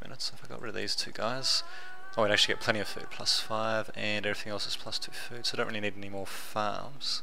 a minute, if I got rid of these two guys, oh, I'd actually get plenty of food, plus 5, and everything else is plus 2 food, so I don't really need any more farms.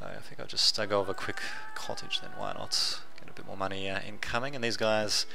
I think I'll just go over a quick cottage then, why not? Get a bit more money uh, incoming, and these guys,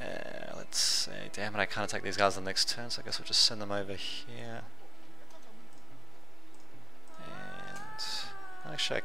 uh, let's see, damn it, I can't attack these guys on the next turn, so I guess we'll just send them over here. And, actually,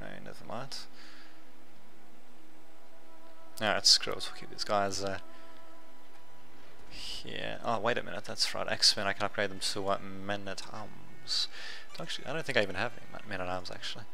no, never mind. It, we'll keep these guys uh, here. Oh, wait a minute, that's right, X-Men, I can upgrade them to uh, Men-at-Arms. Actually, I don't think I even have any Men-at-Arms, actually.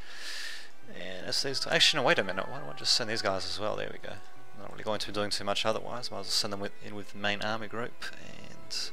And it's these Actually, no, wait a minute, why don't I just send these guys as well? There we go. I'm not really going to be doing too much otherwise, might as well send them with, in with the main army group, and...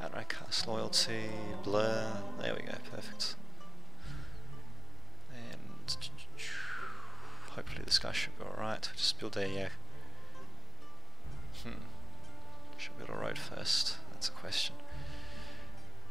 Outright cast loyalty, blur, there we go, perfect. Hopefully this guy should be alright. Just build a... Uh, hmm. Should build a road first. That's a question.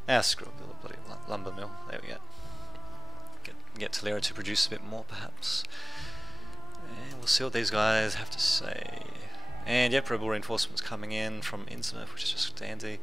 Ah, screw it. Build a bloody lumber mill. There we go. Get, get Tolero to produce a bit more, perhaps. And we'll see what these guys have to say. And yep, rebel reinforcements coming in from Innsmouth, which is just dandy.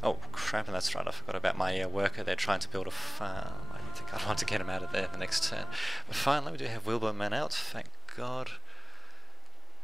Oh crap, and that's right, I forgot about my uh, worker. They're trying to build a farm. I think I'd want to get him out of there the next turn. But finally, we do have Wilboman out, thank God.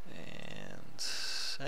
And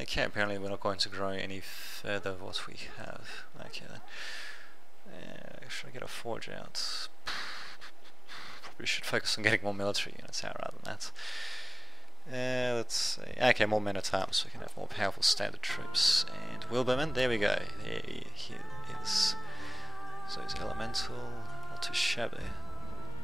okay, apparently we're not going to grow any further what we have. Okay then. Uh, should I get a forge out? Probably should focus on getting more military units out rather than that. Uh, let's see. Okay, more men at arms, so we can have more powerful standard troops. And Wilboman, there we go. There he is. So he's elemental, not too shabby.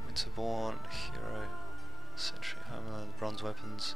Winterborn, hero, sentry, homeland, bronze weapons.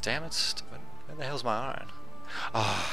Damn it! Where the hell's my iron? Oh,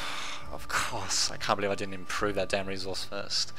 of course. I can't believe I didn't improve that damn resource first.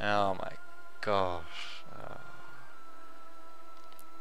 Oh my gosh.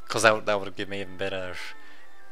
Because uh, that, that would have given me even better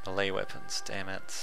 melee weapons, damn it.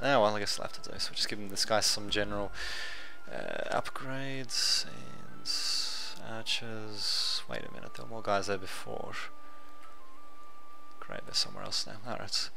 Oh well, I guess I'll have to do. So just giving this guy some general uh, upgrades and archers. Wait a minute, there were more guys there before. Great, they're somewhere else now. Alright.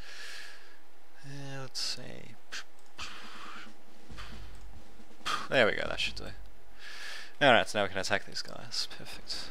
Uh, let's see. There we go, that should do. Alright, so now we can attack these guys. Perfect.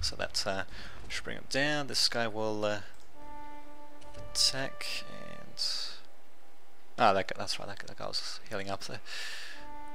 So that's uh, should bring them down. This guy will uh, attack and ah, that guy, that's right. That, that guy was healing up there.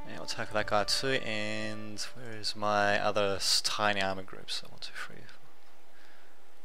And we'll attack that guy too. And where is my other tiny armor group? So one, two, three,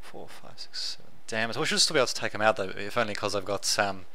four, five, six, seven. Damn it! We should still be able to take them out though, if only because I've got um,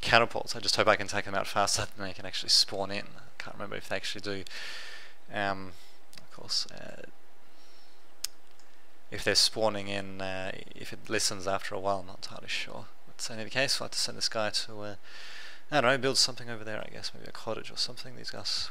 catapults. I just hope I can take them out faster than they can actually spawn in. I can't remember if they actually do. Um, of course. Uh, if they're spawning in, uh, if it listens after a while, I'm not entirely sure. In any case, I'll have to send this guy to, uh, I don't know, build something over there, I guess, maybe a cottage or something. These guys,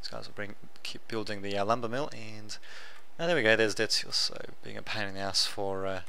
these guys will bring, keep building the uh, lumber mill, and oh, there we go. There's Detzius, so being a pain in the ass for uh,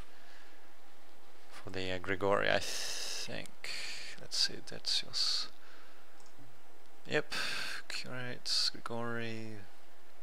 for the uh, Grigori, I think. Let's see, Detzius. Yep, curates, Grigori,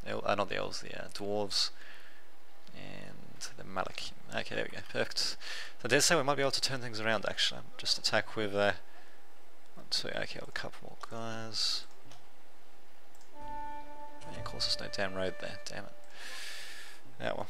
El uh, not the elves, the uh, dwarves, and the Malakim. Okay, there we go, perfect. So I did say we might be able to turn things around actually. Just attack with uh, one, two, okay, a couple more guys. And of course there's no damn road there, damn it. Yeah well.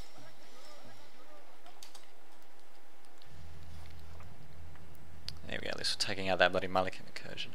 There we go, at least we're taking out that bloody Malakim incursion.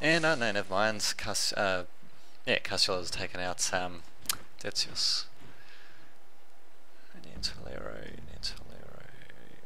And, oh no, never mind, Cass uh, yeah, Cassiola's taken out um, Detzius. Tolero, Tolero.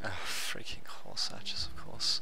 Ah, freaking horse archers, of course.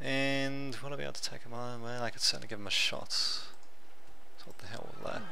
And be able to take him on? Well, I could certainly give him a shot. So what the hell will that?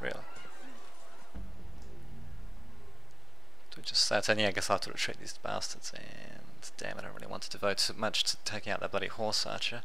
Really? Do just that, and yeah, I guess I have to retreat these bastards, and damn it, I don't really want to devote much to taking out that bloody horse archer.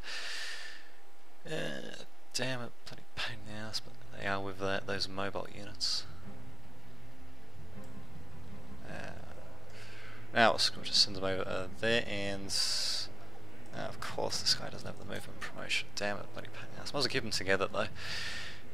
Uh, damn it, bloody pain in the ass, but they are with uh, those mobile units. Now let's just send them over there and... Uh, of course this guy doesn't have the movement promotion, damn it, bloody pain. I might as well keep them together though.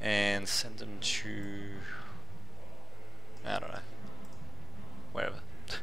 And send them to... I don't know. Wherever.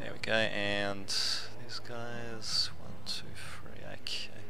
there we go, and these guys... One, two, three, okay.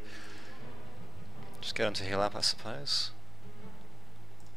Just get them to heal up I suppose.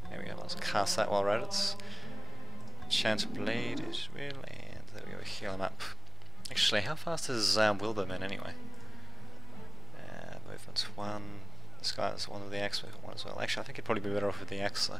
There we go, let's cast that while we're at it. Chant Blade is real, and there we go, heal him up. Actually, how fast is um, Wilboman anyway? Uh, movement 1. This guy's one of the X movement 1 as well. Actually, I think he'd probably be better off with the X though.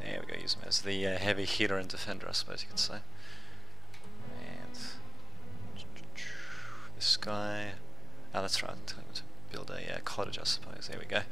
There we go, use him as the uh, heavy hitter and defender, I suppose you could say. And this guy. Oh, that's right. I'm telling him to build a uh, cottage, I suppose. There we go.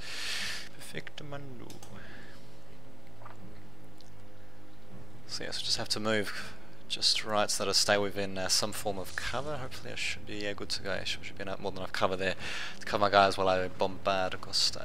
Perfectamundo. So yes, we just have to move just right so that I stay within uh, some form of cover. Hopefully I should be yeah, good to go. I should, should be enough, more than enough cover there to cover my guys while I bombard Auguste.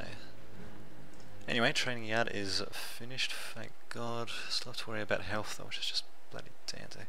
Anyway, training yard is finished, thank god. Still have to worry about health though, which is just bloody dandy.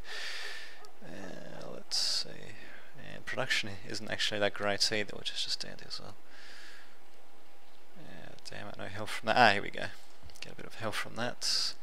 Uh, let's see. And production isn't actually that great either, which is just dandy as well. Yeah, damn it, no health from that. Ah, here we go. Get a bit of health from that.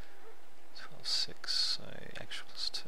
12, 6, so actual 2.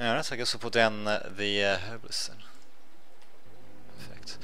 Alright, so I guess we'll put down the, the uh, herbalist then. Perfect.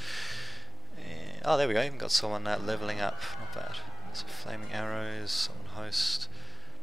And, oh, there we go, even got someone uh, leveling up, not bad. So flaming arrows, someone host.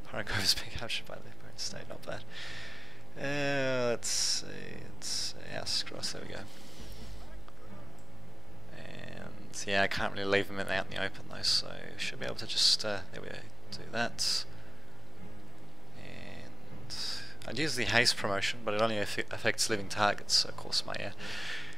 Pyroco is being captured by the Brain State, not bad. Uh, let's see, yeah, cross, there we go. And yeah, I can't really leave them out in the open though, so should be able to just, uh, there we go, do that. I'd use the haste promotion, but it only affects living targets, so of course my uh,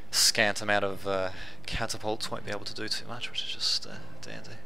scant amount of uh, catapults won't be able to do too much, which is just uh, dandy.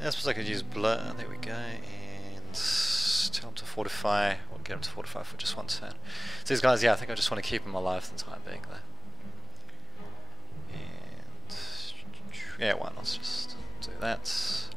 I suppose I could use blur, there we go, and tell them to fortify, or get them to fortify for just one turn. So these guys, yeah, I think I just want to keep them alive for the time being there. And, yeah, why not just do that.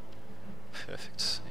Perfect.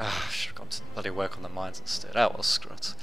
Ah, I should have gone to bloody work on the mines instead. Oh well, screw it.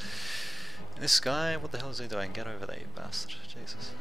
And this guy, what the hell is he doing? Get over there, you bastard. Jesus.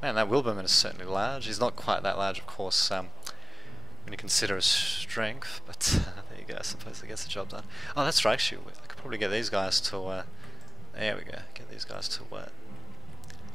Man, that Wilboman is certainly large. He's not quite that large, of course, um, when you consider his strength, but uh, there you go, I suppose that gets the job done. Oh, that's right, actually, I could probably get these guys to, uh, there we go, get these guys to, uh,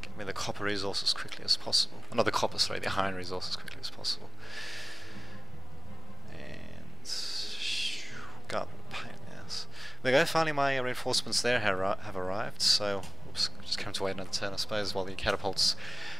get me the copper resources as quickly as possible. Oh, not the copper, sorry, the iron resources as quickly as possible. God, pain yes. There we go, finally my reinforcements there have arrived, so oops, just come to wait another turn I suppose while the catapults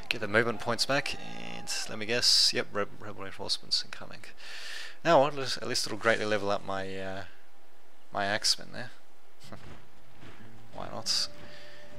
get the movement points back, and let me guess, yep, rebel reinforcements incoming. Now at least it'll greatly level up my uh, my axemen there. Why not?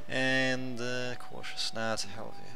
And uh, cautious, nah, to hell of you.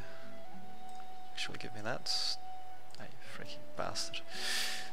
Actually give me that. Hey, freaking bastard.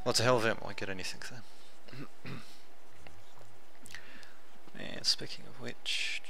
Well to hell of him, I won't get anything there. Speaking of which,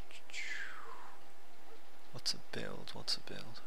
what's a build? What's a build?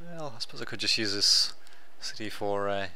Well, I suppose I could just use this city for, uh,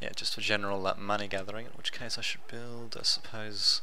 yeah, just for general uh, money gathering, in which case I should build, I suppose,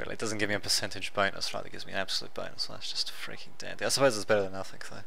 Really, it doesn't give me a percentage bonus, rather it gives me an absolute bonus. That's just freaking dandy. I suppose it's better than nothing, though.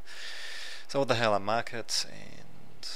So what the hell, I mark it, and...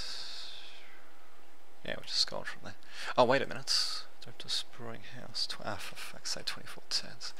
Yeah, we'll just on from there. Oh, wait a minute. Dr. Spring House. Tw ah, for fuck's sake, 24 turns.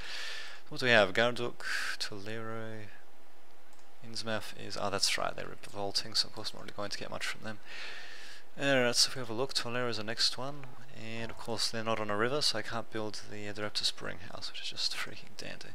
What do we have? Garduk, Tolero, Innsmouth is... Oh, that's right, they're revolting, so of course I'm not really going to get much from them. Alright, so if we have a look, Tolero is the next one, and of course they're not on a river, so I can't build the uh, Spring House, which is just freaking dandy.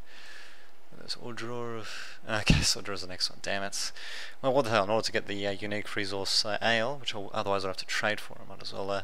And there's Ordror, okay, so Ordror is the next one, damn it. Well, what the hell, in order to get the uh, unique resource uh, ale, which I'll, otherwise I'll have to trade for, I might as well uh,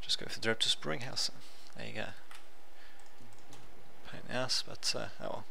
just go for the Spring House. There you go. Pain in ass, but uh, oh well.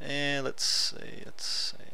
And let's see, let's see.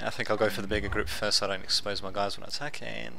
I think I'll go for the bigger group first so I don't expose my guys when I attack, and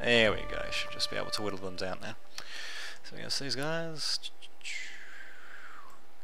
there we go, should just be able to whittle them down now. So we got these guys,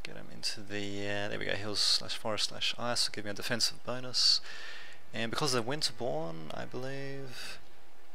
get them into the, uh, there we go, hills slash forest slash ice, give me a defensive bonus, and because they're winterborn, I believe,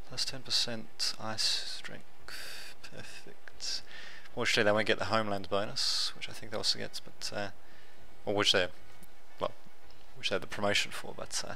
plus 10% ice strength, perfect. Fortunately they won't get the homeland bonus, which I think they also get, but, uh, or which they, well, which they had the promotion for, but uh,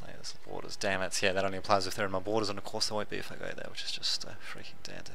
Players borders. Damn it. Yeah, that only applies if they're in my borders, and of course they won't be if I go there, which is just uh, freaking dandy.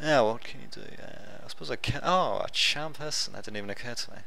Now, what can you do? Uh, I suppose I can. Oh, a charm person. That didn't even occur to me.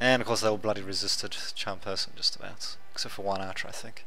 And of course they all bloody resisted charm person just about. Except for one archer, I think.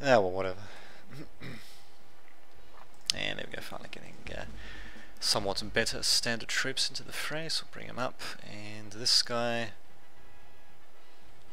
Yeah, well, whatever. and there we go, finally getting uh, somewhat better standard troops into the fray, so we'll bring him up. And this guy,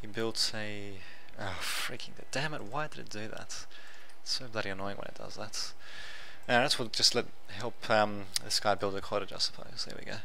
he built a... Oh, freaking... Damn it, why did it do that? It's so bloody annoying when it does that. And that's what just let help um, this guy build a cottage, I suppose. There we go.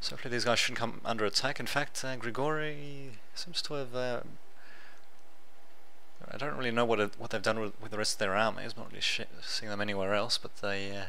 So hopefully these guys shouldn't come under attack. In fact, uh, Grigori seems to have... Uh, I don't really know what it, what they've done with, with, the rest of their army. I'm not really seeing them anywhere else, but they, uh,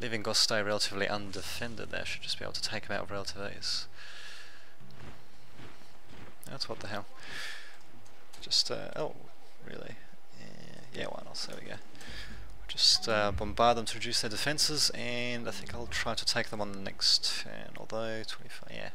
leaving Gostei relatively undefended there, should just be able to take them out with relative ease. That's what the hell. Just, uh, oh, really? Yeah, yeah, why not? There we go. Just uh, bombard them to reduce their defences, and I think I'll try to take them on the next turn, although 25, yeah,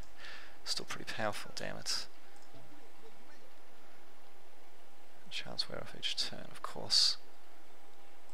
still pretty powerful, damn it. Chance wear off each turn, of course.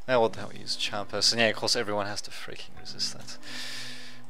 Now what the hell, use charm person, yeah, of course everyone has to freaking resist that.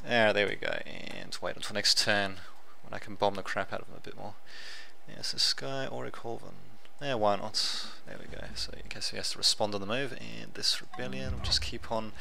There, there we go, and wait until next turn, when I can bomb the crap out of them a bit more. Yes, this guy, Auric Ulvin. Yeah, why not? There we go. So in case he has to respond on the move, and this rebellion will just keep on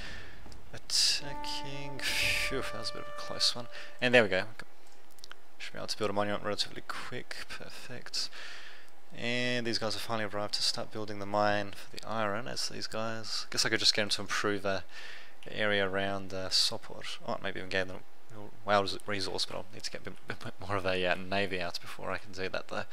attacking. Phew, that was a bit of a close one. And there we go. Should be able to build a monument relatively quick. Perfect. And these guys have finally arrived to start building the mine for the iron, as these guys... I guess I could just get them to improve uh, the area around uh, Sopot. Oh, maybe even get them well resource, but I'll need to get a bit, bit more of a uh, navy out before I can do that though.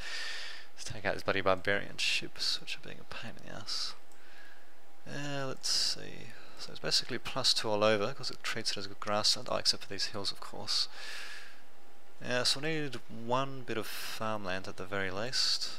Let's take out these bloody barbarian ships, which are being a pain in the ass. Uh, let's see. So it's basically plus two all over, because it treats it as grassland. Oh, except for these hills, of course. Yeah, so we need one bit of farmland at the very least.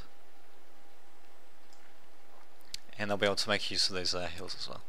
And they'll be able to make use of these uh, hills as well.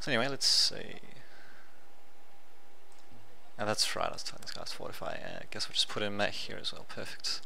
So anyway, let's see. Now that's right, I was telling this guy to fortify. Uh, I guess we'll just put him here as well. Perfect.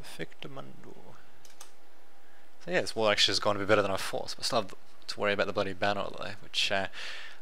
Perfectamundo. So yeah, this war actually is going to be better than I thought, but I still have to worry about the bloody Bannor though, which uh,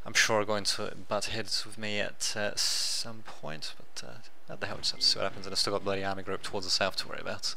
I'm sure are going to butt heads with me at uh, some point, but uh, not the hell, just have to see what happens, and I've still got bloody army group towards the south to worry about.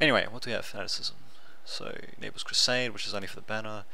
Anyway, what do we have? Fanaticism. So, Naples Crusade, which is only for the Bannor.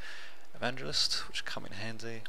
Evangelist, which come in handy.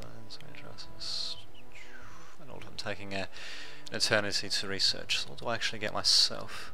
And of them taking a, an eternity to research. So what do I actually get myself?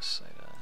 Crusader.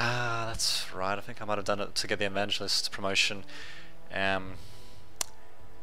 Ah, that's right. I think I might have done it to get the Evangelist promotion um,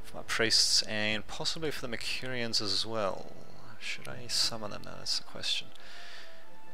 for my priests and possibly for the Mercurians as well. Should I summon them? No, that's the question.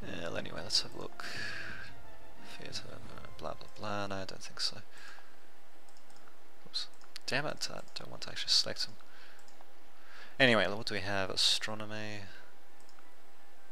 Well, anyway, let's have a look. Theatre, blah blah blah. No, I don't think so. Damn it, I don't want to actually select them. Anyway, what do we have? Astronomy.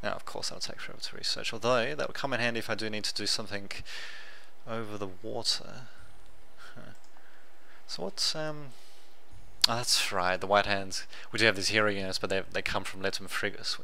Now, of course, that'll take forever to research, although that'll come in handy if I do need to do something over the water. Huh. So what's, um... Oh, that's right, the White Hands. We do have these hero units, but they they come from Letum Frigus.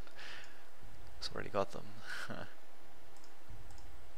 So already got them. Huh.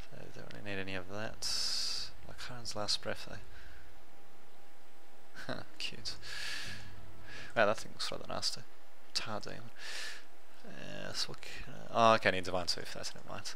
So don't really need any of that. Lakaran's last breath, though. Cute. Wow, that thing looks rather nasty. Demon. Yes, eh? uh, what can I, oh, okay, I need Divine Tooth, that's never mind.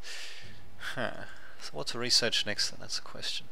Huh. So what to research next then, that's the question.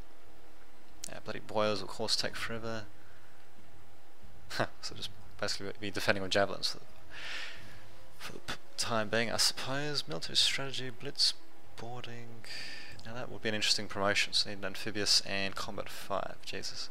Yeah, bloody boils of course take forever. so just basically be defending with javelins for the, for the time being, I suppose. Military strategy, blitz boarding. Now that would be an interesting promotion. So need amphibious and combat five. Jesus.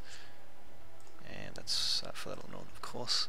Uh, north, of course.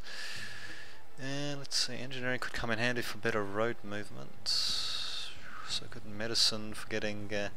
And let's see, engineering could come in handy for better road movement. So good medicine for getting uh,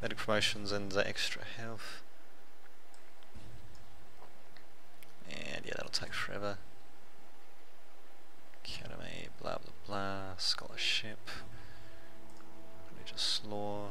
medic promotions and extra health. And yeah, that'll take forever. Academy, blah blah blah, scholarship, religious law.